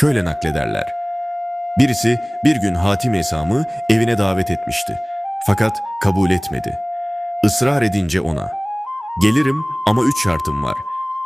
şöyle naklederler. Birisi bir gün Hatim Esam'ı evine davet etmişti. Fakat kabul etmedi. Israr edince ona, gelirim ama üç şartım var.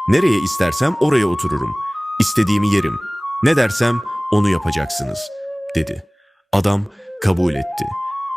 Nereye istersem oraya otururum. İstediğimi yerim. Ne dersem onu yapacaksınız, dedi. Adam kabul etti.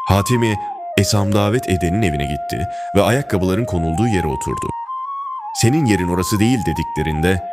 Hatimi Esam davet edenin evine gitti ve ayakkabıların konulduğu yere oturdu. Senin yerin orası değil dediklerinde,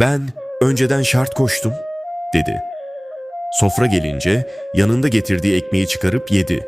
ben önceden şart koştum, dedi. Sofra gelince yanında getirdiği ekmeği çıkarıp yedi.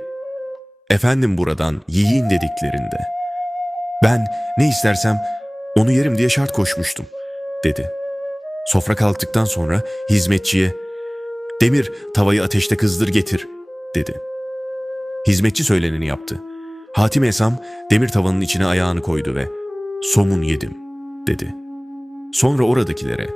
Efendim buradan yiyin dediklerinde. Ben ne istersem onu yerim diye şart koşmuştum, dedi. Sofra kalktıktan sonra hizmetçiye, demir tavayı ateşte kızdır getir, dedi. Hizmetçi söyleneni yaptı. Hatim Esam demir tavanın içine ayağını koydu ve somun yedim, dedi. Sonra oradakilere,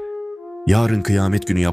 yarın kıyamet günü yap